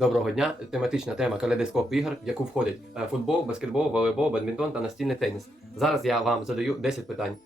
Доброго дня. Тематична тема калейдоскоп ігор, в яку входить е, футбол, баскетбол, волейбол, бадмінтон та настільний теніс. Зараз я вам задаю 10 питань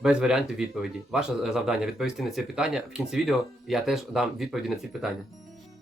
без варіантів відповіді. Ваше е, завдання відповісти на ці питання. В кінці відео я теж дам відповіді на ці питання.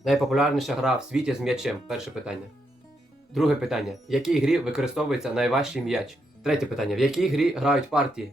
Найпопулярніша гра в світі з м'ячем. Перше питання. Друге питання. В якій грі використовується найважчий м'яч? Третє питання. В якій грі грають партії?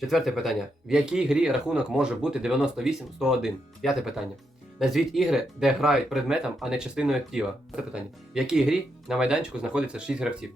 Четверте питання. В якій грі рахунок може бути 98-101? П'яте питання. Назвіть ігри, де грають предметом, а не частиною тіла. Це питання. В якій грі на майданчику знаходиться 6 гравців?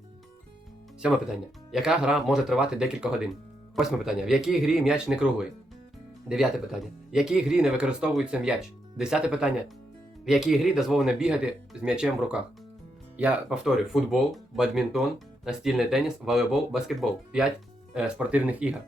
Сьоме питання. Яка гра може тривати декілька годин? Восьме питання. В якій грі м'яч не круглий? Дев'яте питання. В якій грі не використовується м'яч? Десяте питання. В якій грі дозволено бігати з м'ячем в руках? Я повторюю: футбол, бадмінтон, настільний теніс, волейбол, баскетбол. П'ять е, спортивних ігор.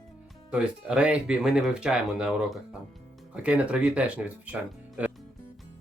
Тобто регбі ми не вивчаємо на уроках там. Хокей на траві теж не вивчаємо.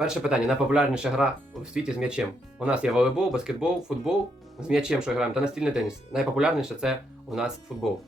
Перше питання: найпопулярніша гра в світі з м'ячем. У нас є волейбол, баскетбол, футбол з м'ячем, що граємо, та настільний теніс. Найпопулярніше це у нас футбол.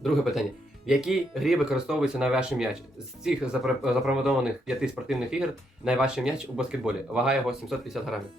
Друге питання. В якій грі використовується найважчий м'яч? З цих запро- запропонованих п'яти спортивних ігор найважчий м'яч у баскетболі. Вага його 750 грамів.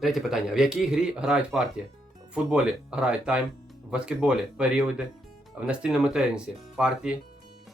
Третє питання. В якій грі грають партії? В футболі грають тайм, в баскетболі періоди, в настільному тенісі партії,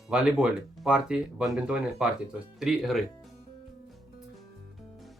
в волейболі партії, в бадмінтоні партії. Тобто три гри.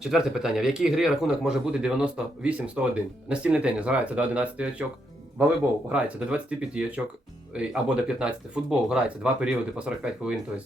Четверте питання. В якій грі рахунок може бути 98-101? Настільний теніс грається до 11 очок, волейбол грається до 25 очок е, або до 15. Футбол грається два періоди по 45 хвилин. Тобто,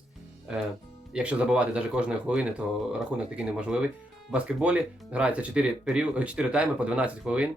е, якщо забивати навіть кожної хвилини, то рахунок такий неможливий. В баскетболі грається 4, період, 4 тайми по 12 хвилин.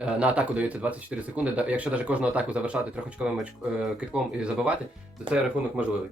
Е, На атаку дається 24 секунди. Якщо навіть кожну атаку завершати трьохочковим оч- е, китком і забивати, то цей рахунок можливий.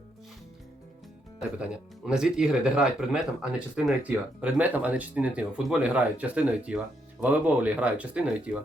Це питання. Назвіть ігри, де грають предметом, а не частиною тіла. Предметом, а не частиною тіла. В футболі грають частиною тіла, в волейболі грають частиною тіла,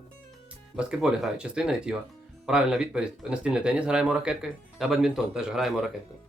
в баскетболі грають частиною тіла. Правильна відповідь: настільний теніс граємо ракеткою, та бадмінтон теж граємо ракеткою.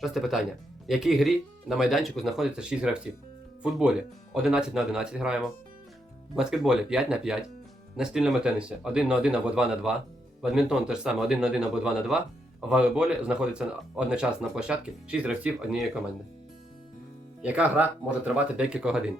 Шосте питання. В якій грі на майданчику знаходиться 6 гравців? В футболі 11 на 11 граємо, в баскетболі 5 на 5, в настільному тенісі 1 на 1 або 2 на 2, бадмінтон теж саме 1 на 1 або 2 на 2, волейболі знаходиться одночасно на площадці 6 гравців однієї команди. Яка гра може тривати декілька годин?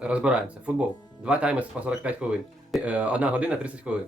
Розбираємося. Футбол. Два тайми по 45 хвилин. Е, Одна година 30 хвилин.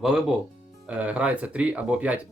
Волейбол. Е, Грається 3 або 5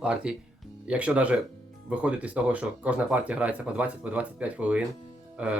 партій. Якщо навіть виходити з того, що кожна партія грається по 20 по 25 хвилин,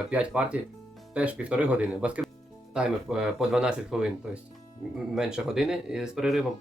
5 партій, теж півтори години. Баскетбол таймер е, по 12 хвилин, тобто менше години е, з переривом.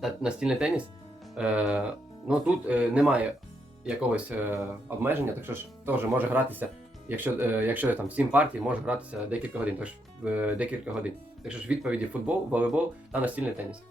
Та настільний теніс. Е, ну тут е, немає якогось е, обмеження, так що ж теж може гратися, якщо, е, якщо там 7 партій, може гратися декілька годин, тож е, декілька годин. Так що ж відповіді футбол, волейбол та настільний теніс.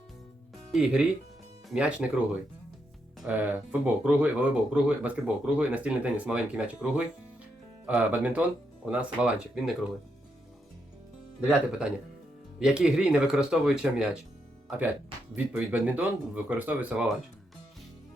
Цій грі м'яч не круглий. Е, футбол круглий, волейбол круглий, баскетбол круглий, настільний теніс маленький м'ячик круглий. Е, бадмінтон у нас валанчик, він не круглий. Дев'яте питання. В якій грі не використовується м'яч? Опять, відповідь бадмінтон використовується валанч.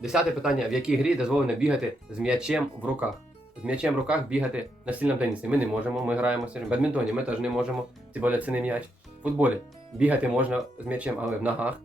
Десяте питання. В якій грі дозволено бігати з м'ячем в руках? З м'ячем в руках бігати на настільному тенісі ми не можемо, ми граємо. В бадмінтоні ми теж не можемо, тим більше це не м'яч. В футболі бігати можна з м'ячем, але в ногах.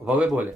В волейболі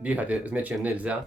бігати з м'ячем не можна.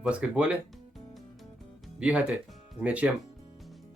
В баскетболі бігати з м'ячем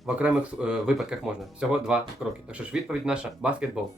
в окремих е, випадках можна. Всього два кроки. Так що ж відповідь наша баскетбол.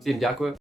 Всім дякую.